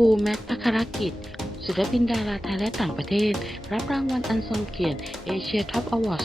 ครูแม็กซ์อัครกิจ ศิลปินดาราไทยและต่างประเทศ รับรางวัลอันทรงเกียรติเอเชียท็อปอวอร์ด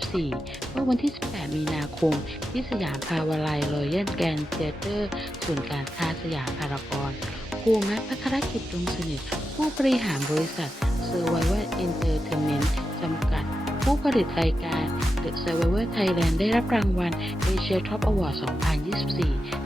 2024 เมื่อวันที่ 18 มีนาคม ที่สยามพาวาไลรอยัลแกรนด์เทเตอร์ส่วนการค้าสยามพารากอนครูแม็กซ์อัครกิจดวงสนิท ผู้บริหารบริษัท Survivor Entertainment จำกัด ผู้ผลิตรายการ The Survivor Thailand ได้รับรางวัล Asia Top Award 2024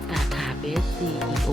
สาขา Best CEO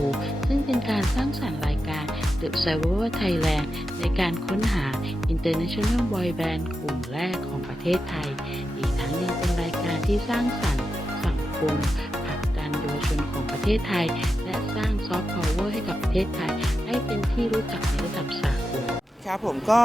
ซึ่งเป็นการสร้างสรรค์รายการ The Survivor Thailand ในการค้นหา International Boy Band กลุ่มแรกของประเทศไทย อีกทั้งยังเป็นรายการที่สร้างสรรค์สังคมผลักดันเยาวชนของประเทศไทย และสร้างซอฟต์พาวเวอร์ให้กับประเทศไทย ให้เป็นที่รู้จักในระดับสากล ครับผมก็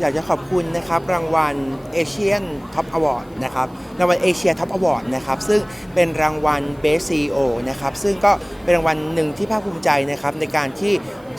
อยากจะขอบคุณนะครับรางวัล Asian Top Award นะครับรางวัลเอเชียท็อปอวอร์ดนะครับซึ่งเป็นรางวัล Best CEO นะครับซึ่งก็เป็นรางวัลหนึ่งที่ภาคภูมิใจนะครับในการที่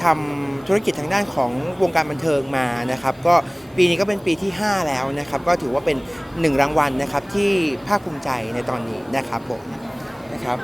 ทำธุรกิจทางด้านของวงการบันเทิงมานะครับก็ปีนี้ก็เป็นปีที่ 5 แล้วนะครับก็ถือว่าเป็นหนึ่งรางวัลนะครับที่ภาคภูมิใจในตอนนี้นะครับผมนะครับ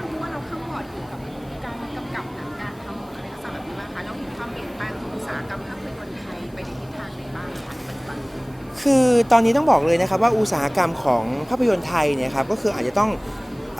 คือตอนนี้ต้องบอกเลยนะครับว่าอุตสาหกรรมของภาพยนตร์ไทยเนี่ยครับก็คืออาจจะต้อง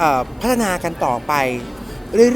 อพัฒนากันต่อไป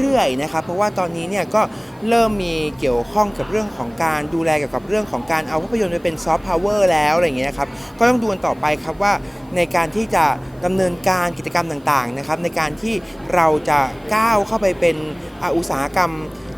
เรื่อยๆนะครับเพราะว่าตอนนี้เนี่ยก็เริ่มมีเกี่ยวข้องกับเรื่องของการดูแลเกี่ยวกับเรื่องของการเอาภาพยนตร์ไปเป็นซอฟต์พาวเวอร์แล้วอะไรอย่างเงี้ยครับก็ต้องดูกันต่อไปครับว่าในการที่จะดำเนินการกิจกรรมต่างๆนะครับในการที่เราจะก้าวเข้าไปเป็นอุตสาหกรรม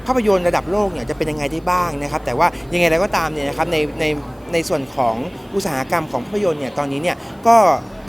ภาพยนตร์ระดับโลกเนี่ยจะเป็นยังไงได้บ้างนะครับแต่ว่ายังไงแล้วก็ตามเนี่ยนะครับในใน ในส่วนของอุตสาหกรรมของภาพยนตร์เนี่ยตอนนี้เนี่ยก็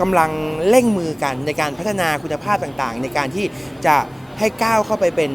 กำลังเร่งมือกันในการพัฒนาคุณภาพต่างๆ ในการที่จะให้ก้าวเข้าไปเป็น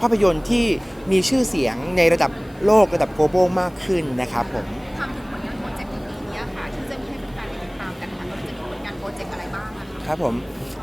ภาพยนตร์ที่มีชื่อเสียงในระดับโลกระดับ global มากขึ้นนะครับผมทำถึงผลงานโปรเจกต์ปีนี้ค่ะที่จะมีให้แฟนๆติดตามกันค่ะว่าจะมีผลงานโปรเจกต์อะไรบ้างครับผม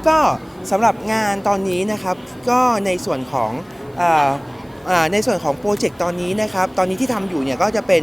ก็สำหรับงานตอนนี้นะครับก็ในส่วนของ ในส่วนของโปรเจกต์ตอนนี้นะครับ ตอนนี้ที่ทำอยู่เนี่ยก็จะเป็น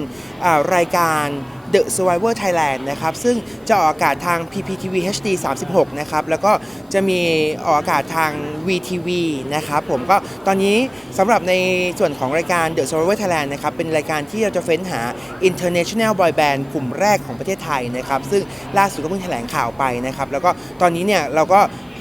รายการ The Survivor Thailand นะครับ ซึ่งจะออกอากาศทาง PPTV HD 36 นะครับ แล้วก็จะมีออกอากาศทาง VTV นะครับผมก็ตอนนี้สำหรับในส่วนของรายการ The Survivor Thailand นะครับ เป็นรายการที่เราจะเฟ้นหา International Boy Band กลุ่มแรกของประเทศไทยนะครับ ซึ่งล่าสุดก็เพิ่งแถลงข่าวไปนะครับ แล้วก็ตอนนี้เนี่ยเราก็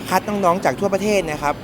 คัดน้องๆจากทั่วประเทศนะครับ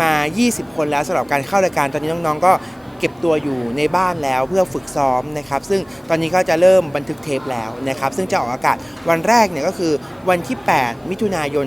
มา 20 คนแล้วสำหรับการเข้ารายการตอนนี้น้องๆ ก็เก็บตัวอยู่ในบ้านแล้วเพื่อฝึกซ้อมนะครับซึ่งตอนนี้ก็จะเริ่มบันทึกเทปแล้วนะครับซึ่งจะออกอากาศวันแรกเนี่ยก็คือวันที่ 8 มิถุนายน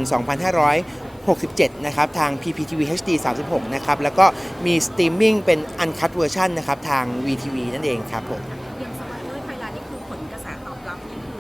2567 นะครับทาง PPTV HD 36 นะครับแล้วก็มีสตรีมมิ่งเป็น Uncut Version นะครับทาง VTV นั่นเองครับผมอย่างสปอยเลอร์ไทยแลนด์นี่คือผลกระแสตอบรับนี่คือ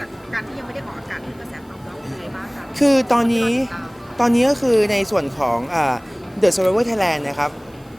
จากการที่ยังไม่ได้ออกอากาศคือกระแสตอบรับเป็นยังไงบ้างคะคือตอนนี้ตามตอนนี้ก็คือในส่วนของอ่า The Survivor Thailand นะครับ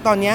ตอนนี้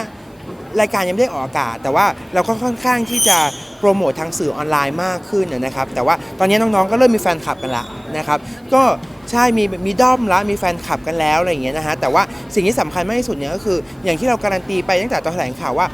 รายการยังไม่ได้ออกอากาศ แต่ว่าเราก็ค่อนข้างที่จะโปรโมททางสื่อออนไลน์มากขึ้นนะครับ แต่ว่าตอนนี้น้องๆก็เริ่มมีแฟนคลับกันละนะครับ ก็ใช่มีมีด้อมแล้วมีแฟนคลับกันแล้วอะไรอย่างเงี้ยนะฮะ แต่ว่าสิ่งที่สำคัญมากที่สุดเนี่ยก็คือ อย่างที่เราการันตีไปตั้งแต่ตอนแถลงข่าวว่า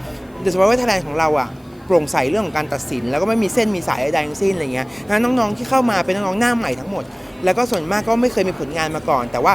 The Survivor Thailand ของเราอะโปร่งใสเรื่องของการตัดสิน แล้วก็ไม่มีเส้นมีสายใดทั้งสิ้นอะไรเงี้ยนะน้องๆที่เข้ามาเป็นน้องๆหน้าใหม่ทั้งหมด แล้วก็ส่วนมากก็ไม่เคยมีผลงานมาก่อน แต่ว่า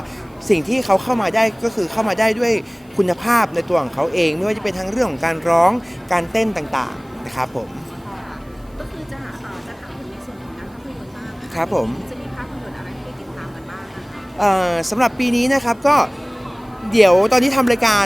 สิ่งที่เขาเข้ามาได้ก็คือเข้ามาได้ด้วยคุณภาพในตัวของเขาเอง ไม่ว่าจะเป็นทั้งเรื่องของการร้องการเต้นต่างๆนะครับผมค่ะก็คือจะหาเอ่อจะถามถึงในส่วนของงานภาพยนตร์บ้างะครับผมจะมีภาพยนตร์อะไรให้ได้ติดตามกันบ้างนะคะเอ่อสำหรับปีนี้นะครับก็เดี๋ยวตอนนี้ทำรายการ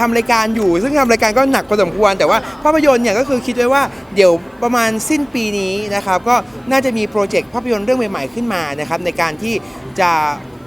ทำรายการอยู่ ซึ่งทำรายการก็หนักพอสมควร แต่ว่าภาพยนตร์เนี่ยก็คือคิดไว้ว่าเดี๋ยวประมาณสิ้นปีนี้นะครับก็น่าจะมีโปรเจกต์ภาพยนตร์เรื่องใหม่ๆขึ้นมานะครับในการที่จะ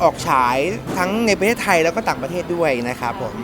ออกฉายทั้งในประเทศไทยแล้วก็ต่างประเทศด้วยนะครับผม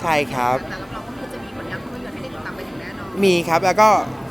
ใช่ครับ แต่รับรองก็คือจะมีผลงานภาพยนตร์ให้ได้ติดตามไปถึงแน่นอนมีครับแล้วก็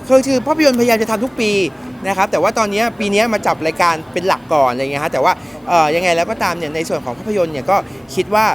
คือคือภาพยนตร์พยายามจะทำทุกปีนะครับแต่ว่าตอนนี้ปีนี้มาจับรายการเป็นหลักก่อนอะไรเงี้ยฮะแต่ว่าเอ่อยังไงแล้วก็ตามเนี่ยในส่วนของภาพยนตร์เนี่ยก็คิดว่า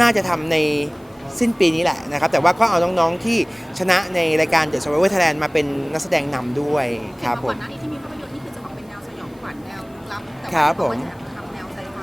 น่าจะทำใน สิ้นปีนี้แหละนะครับ แต่ว่าก็เอาน้องๆที่ชนะในรายการ The Survivor Thailand มาเป็นนักแสดงนำด้วยครับผก่อมนหน้านี้ที่มีภาพยนตร์นี่คือจะออกเป็นแนวสยองขวัญแนวลึกลับแต่ว่าครับผมทำแนวไซไฟ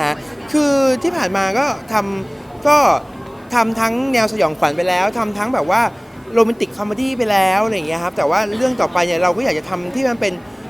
ฮะด้วยใช่ไหมคือที่ผ่านมาก็ทำก็ทำทั้งแนวสยองขวัญไปแล้วทำทั้งแบบว่าโรแมนติกคอมเมดี้ไปแล้วอะไรอย่างเงี้ยครับแต่ว่าเรื่องต่อไปเนี่ยเราก็อยากจะทำที่มันเป็นเอ่อ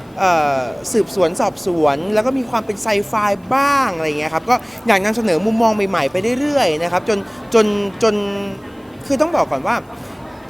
สืบสวนสอบสวน แล้วก็มีความเป็นไซไฟบ้างอะไรเงี้ยครับก็อยากนำเสนอมุมมองใหม่ๆไปเรื่อยๆนะครับจนจนจนคือต้องบอกก่อนว่า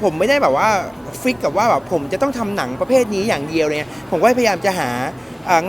ผมไม่ได้แบบว่าฟิกกับว่าแบบผมจะต้องทำหนังประเภทนี้อย่างเดียวเลยผมก็พยายามจะหา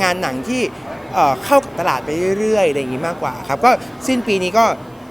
งานหนังที่เข้ากับตลาดไปเรื่อยๆอะไรอย่างนี้มากกว่าครับก็สิ้นปีนี้ก็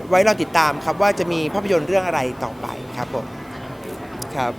ไว้เราติดตามครับว่าจะมีภาพยนตร์เรื่องอะไรต่อไปครับผมครับ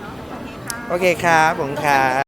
โอเคค่ะโอเคครับผมครับ